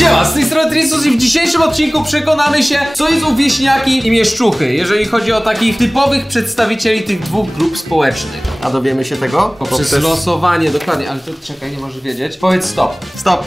Siema, z tej strony Trisus i w dzisiejszym odcinku przekonamy się, co jest u wieśniaki i mieszczuchy, jeżeli chodzi o takich typowych przedstawicieli tych dwóch grup społecznych. A dowiemy się tego? Poprzez losowanie, dokładnie, ale to czekaj, nie możesz wiedzieć. Powiedz stop. Stop.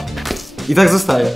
I tak zostaje.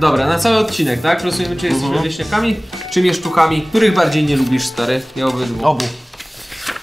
Dobra, na cały odcinek, tak? Losujemy, czy jesteśmy wieśniakami, czy mieszczuchami. Których bardziej nie lubisz, stary? Ja obydwu. Obu.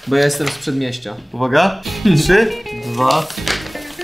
Bo ja jestem z przedmieścia. Uwaga. Trzy, dwa,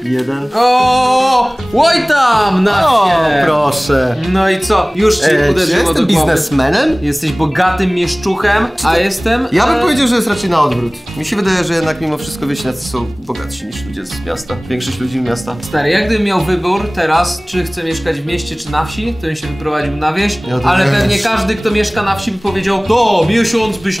jeden. O, Oj tam, na O, proszę. No i co? Już cię E, czy uderzyło jestem do głowy. biznesmenem? Jesteś bogatym mieszczuchem, a jestem... Ja bym e, powiedział, że jest raczej na odwrót. Mi się wydaje, że jednak mimo wszystko wieśniacy są bogatsi niż ludzie z miasta. Większość ludzi z miasta. Stary, jak gdybym miał wybór teraz, czy chcę mieszkać w mieście, czy na wsi, to bym się wyprowadził na wieś, Ja to ale też. pewnie każdy, kto mieszka na wsi by powiedział To, miesiąc byś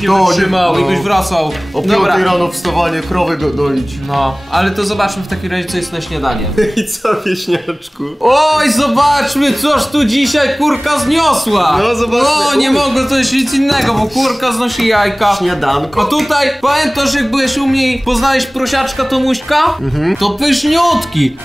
nie To, wytrzymał nie- i byś wracał. O Dobra. piątej rano wstawanie, krowy go dolić. No, ale to zobaczmy w takim razie, co jest na śniadanie. I co, wieśniaczku? Oj, zobaczmy, coż tu dzisiaj kurka zniosła! No, zobaczmy. O, nie mogę, to jest nic innego, bo kurka znosi jajka. A Śniadanko. tutaj, pamiętasz jak byłeś u mnie i poznałeś prosiaczka Tomuśka? Mhm. To pyszniutki.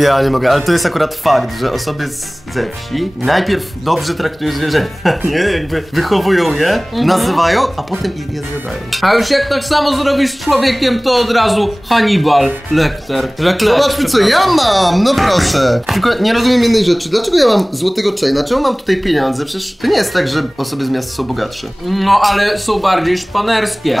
Ja nie mogę, ale to jest akurat fakt, że osoby z, ze wsi najpierw dobrze traktują zwierzęta, nie? Jakby wychowują je, Mhm. nazywają, a potem je zjadają. A już jak tak samo zrobisz z człowiekiem, to od razu Hannibal Lecter. Leclerc. Zobaczmy co ja mam, no proszę. Tylko nie rozumiem jednej rzeczy, dlaczego ja mam złotego chaina? Czemu mam tutaj pieniądze? Przecież to nie jest tak, że osoby z miasta są bogatsze. No ale są bardziej szpanerskie.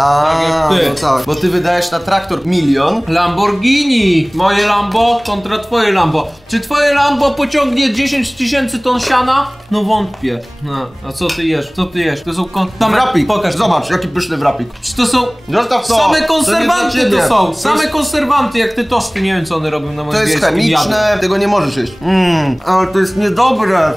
A, tak jak ty. no tak. Bo ty wydajesz na traktor milion, Lamborghini! Moje Lambo kontra twoje Lambo. Czy twoje Lambo pociągnie 10 tysięcy ton siana? No wątpię. No, a co ty jesz? Co ty jesz? To są kon... Tam, wrapik. Pokaż. Zobacz, jaki pyszny wrapik. Czy to są... Zostaw to. Same To konserwanty dla to ciebie. są! To Same jest- konserwanty, jak ty tosty, nie wiem co one robią na moim To jest chemiczne, tego nie możesz jeść. Mmm, ale to jest niedobre.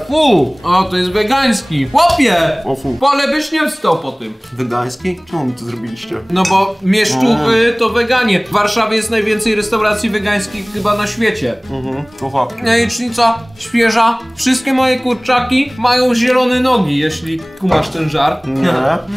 Fu! O, to jest wegański. Chłopie! O fu. Pole byś nie wstał po tym. Wegański? Czemu mi to zrobiliście? No bo mieszczuchy to weganie. W Warszawie jest najwięcej restauracji wegańskich chyba na świecie. Mhm, to fakt. Jajecznica świeża. Wszystkie moje kurczaki mają zielone nogi, jeśli kumasz ten żart. Nie.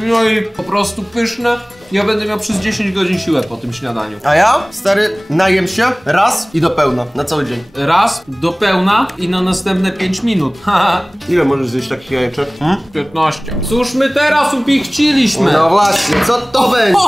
No i po prostu pyszne. Ja będę miał przez 10 godzin siłę po tym śniadaniu. A ja, stary, najem się raz i do pełna, na cały dzień. Raz do pełna i na następne 5 minut. Ile możesz zjeść takich jajeczek? Hmm? 15. Cóż my teraz upichciliśmy? No właśnie, co to będzie?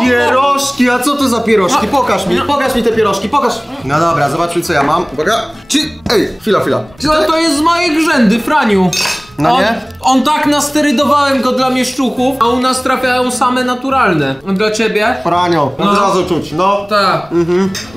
Pierożki, a co to za pierożki? Pokaż mi, pokaż mi te pierożki, pokaż! No dobra, zobaczmy co ja mam. Uwaga. Czy... Ej, chwila, chwila. No to jest z mojej grzędy, Franiu. No on, nie? on tak nasterydowałem go dla mieszczuchów, a u nas trafiają same naturalne. Dla ciebie? Pranio, od No. razu czuć, no. Tak.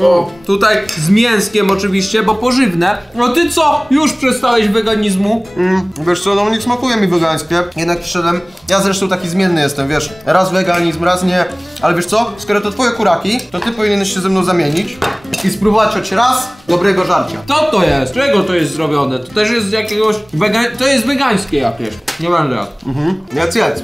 O, tutaj z mięskiem oczywiście, bo pożywne. No ty co? Już przestałeś weganizmu? Mm, wiesz co, no nie smakuje mi wegańskie. Jednak przyszedłem, ja zresztą taki zmienny jestem, wiesz. Raz weganizm, raz nie. Ale wiesz co, skoro to twoje kuraki, to ty powinieneś się ze mną zamienić i spróbować choć raz dobrego żarcia. Co to jest? Czego to jest zrobione? To też jest z jakiegoś wega... To jest wegańskie jakieś. Nie będę jadł. Mhm. Jedz, jedz,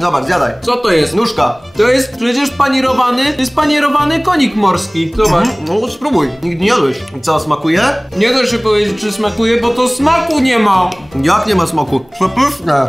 zobacz, zjadaj. Co to jest? Nóżka. To jest przecież panierowany, to jest panierowany konik morski. Zobacz. No spróbuj, nigdy nie jadłeś. I co, smakuje? Nie da się powiedzieć, czy smakuje, bo to smaku nie ma. Jak nie ma smaku? Przepyszne.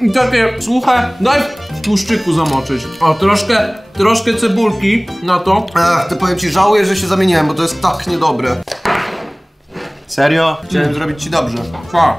I takie suche, daj tłuszczyku zamoczyć. O, troszkę, troszkę cebulki na to. Ach, to powiem ci, żałuję, że się zamieniłem, bo to jest tak niedobre. Serio? Chciałem zrobić ci dobrze. Fa.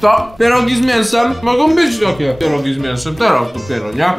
To pierogi z mięsem mogą być takie pierogi z mięsem, teraz dopiero, nie?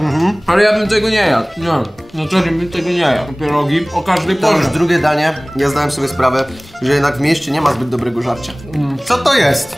Ale ja bym tego nie jadł. Nie, no co bym tego nie jadł. Pierogi o każdej To już porze. drugie danie. Ja zdałem sobie sprawę, że jednak w mieście nie ma zbyt dobrego żarcia. Co to jest?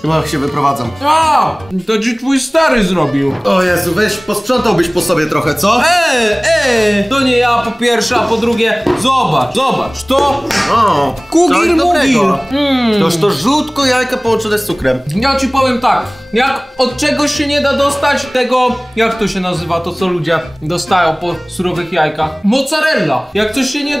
Chyba się wyprowadzam. A, to ci twój stary zrobił. O Jezu, weź, posprzątałbyś po sobie trochę, co? Eee, eee, to nie ja po pierwsze, a po drugie, zobacz, zobacz, to O, Kugir coś dobrego. mugir. Mm. Toż to żółtko jajka połączone z cukrem. Ja ci powiem tak, jak od czegoś się nie da dostać tego, jak to się nazywa, to co ludzie dostają po surowych jajkach? Mozzarella. Jak coś się nie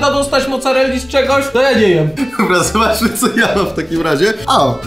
da dostać mozzarelli z czegoś, to ja nie jem. Dobra, zobaczmy co ja mam w takim razie. O,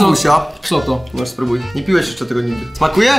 kawusia. Co to? Masz spróbuj. Nie piłeś jeszcze tego nigdy. Smakuje?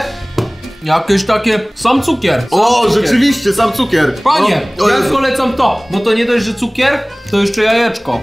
Jakieś takie, sam cukier. Sam O, cukier. rzeczywiście, sam cukier. Panie, o, o ja polecam to, bo to nie dość, że cukier, to jeszcze jajeczko.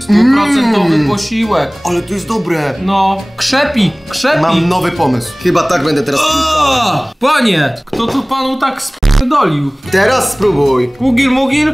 Stuprocentowy Mm. posiłek. Ale to jest dobre. No, krzepi, krzepi. Mam nowy pomysł. Chyba tak będę teraz. A, Panie, kto tu panu tak spierdolił? Teraz spróbuj. Mugil, mugil?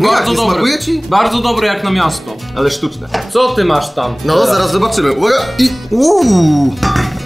No Bardzo jak, nie dobre. smakuje ci? Bardzo dobre jak na miasto. Ale sztuczne. Co ty masz tam? No, zaraz zobaczymy. Uwaga i... Uuu!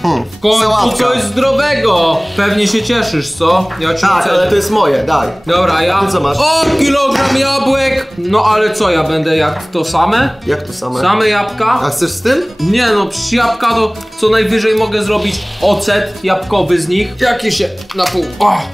Hmm, W końcu coś zdrowego! Pewnie się cieszysz, co? Ja ci Tak, ale to jest moje, daj. Dobra, ja... Ty co masz? O, kilogram jabłek! No ale co, ja będę jak to same? Jak to same? Same jabłka? A chcesz z tym? Nie no, przy jabłka to co najwyżej mogę zrobić ocet jabłkowy z nich. Jakie się na pół.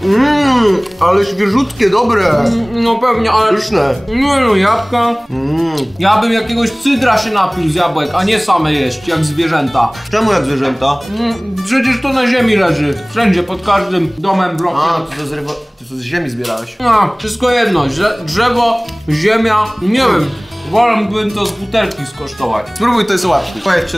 Mmm, ale świeżutkie, dobre. no pewnie, ale... Pyszne. Nie no, jabłka... Mmm. Ja bym jakiegoś cydra się napił z jabłek, a nie same jeść, jak zwierzęta. Czemu jak zwierzęta? Mm, Przecież to na ziemi leży. Wszędzie, pod każdym domem, blokiem. A, ty to z, rywo... ty to z ziemi zbierałeś. A, wszystko jedno. Drze- Drzewo, ziemia, nie wiem. Wolałbym to z butelki skosztować. Spróbuj, to jest łatwe. Powiedz czy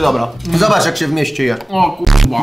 dobra. Zobacz jak się w mieście je. O kurwa.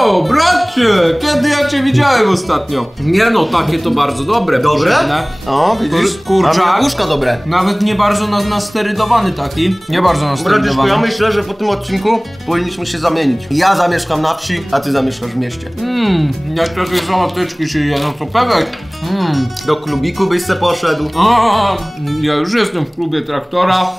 O, bracie! Kiedy ja cię widziałem ostatnio? Nie no, takie to bardzo dobre. pożywne. O, widzisz? Kurczak. Mamy jabłuszka dobre. Nawet nie bardzo na, nasterydowany taki. Nie bardzo Bradziszku, ja nasterydowany. myślę, że po tym odcinku powinniśmy się zamienić. Ja zamieszkam na wsi, a ty zamieszkasz w mieście. Mmm, jak takie sałateczki się je, no to pewek. Mmm. Do klubiku byś se poszedł. A, ja już jestem w klubie traktora.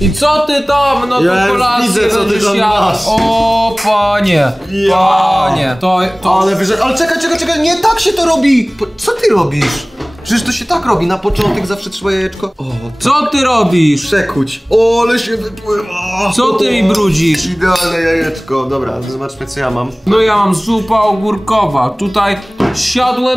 I co ty tam na Ja już kolację widzę, co ty tam masz. O panie, Ja. panie. To, to... Ale wyżej, ale czekaj, czekaj, czekaj, nie tak się to robi! Co ty robisz? Przecież to się tak robi, na początek zawsze trzeba jajeczko. O, Co ty robisz? przekuć. O, ale się wypływa. Co ty mi brudzisz? Idealne jajeczko. Dobra, zobaczmy co ja mam. No ja mam zupa ogórkowa, tutaj siadłe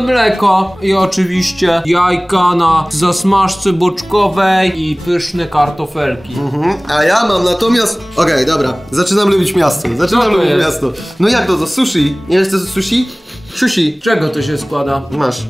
mleko i oczywiście jajka na zasmażce boczkowej i pyszne kartofelki. Mhm. A ja mam natomiast... Okej, dobra. Zaczynam lubić miasto. Zaczynam Co to lubić jest? miasto. No jak to, to sushi? Nie to sushi? Sushi. Czego to się składa? Masz.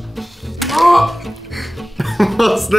Mocne?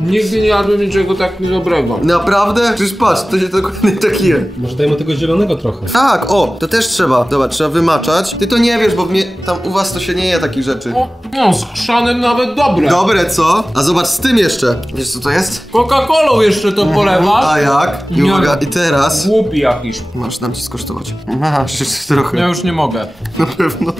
nigdy nie jadłem niczego tak niedobrego. Naprawdę? Przecież patrz, to się dokładnie tak je. Może dajmy tego zielonego trochę. Tak, o, to też trzeba. Dobra, trzeba wymaczać. Ty to nie wiesz, bo mnie, tam u was to się nie je takich rzeczy. O, no, z chrzanem nawet dobre. Dobre, co? A zobacz z tym jeszcze. Wiesz co to jest? Coca-Colą jeszcze to polewasz? A jak? I Nie. uwaga, i teraz... Głupi jakiś. Masz, dam ci skosztować. Masz jeszcze trochę. Ja już nie mogę. Na pewno.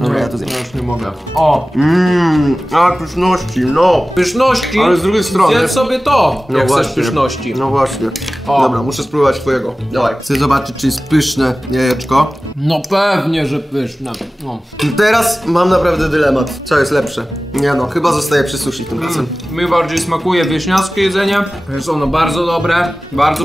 Dobra, ja to zjem. Ja już nie mogę. O, Mmm, a pyszności, no. pyszności. Ale z drugiej strony- Zjedz sobie to, jak chcesz pyszności. No właśnie. O. Dobra, muszę spróbować twojego. Dawaj. Chcę zobaczyć, czy jest pyszne jajeczko. No pewnie, że pyszne. No. Teraz mam naprawdę dylemat. Co jest lepsze? Nie no, chyba zostaję przy sushi tym razem. Mi bardziej smakuje wieśniackie jedzenie. Jest ono bardzo dobre, bardzo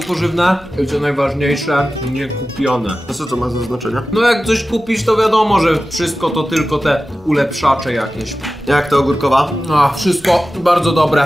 pożywne i co najważniejsze, nie kupione. A co to ma za znaczenie? No jak coś kupisz, to wiadomo, że wszystko to tylko te ulepszacze jakieś. Jak to ogórkowa? A, wszystko bardzo dobre.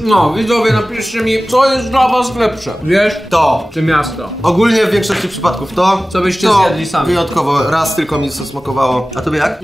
No, widzowie, napiszcie mi, co jest dla was lepsze. Wiesz? To. Czy miasto? Ogólnie w większości przypadków to. Co byście to zjedli sami? Wyjątkowo, raz tylko mi to smakowało. A tobie jak?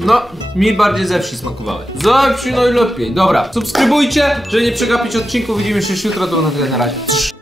No, mi bardziej ze wsi smakowały. Ze wsi najlepiej. Dobra, subskrybujcie, żeby nie przegapić odcinku. Widzimy się już jutro, do na razie.